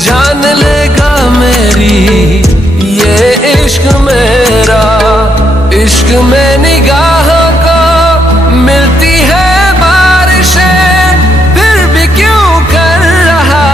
जान लेगा मेरी, ये इश्क मेरा। इश्क में निगाह को मिलती है बारिशें, फिर भी क्यों कर रहा?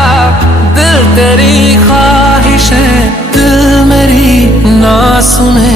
दिल तेरी ख्वाहिश है, दिल मेरी ना सुने,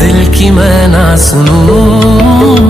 दिल की मैं ना सुनूं।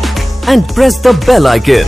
and press the bell icon.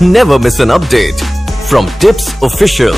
Never miss an update from Tips Official.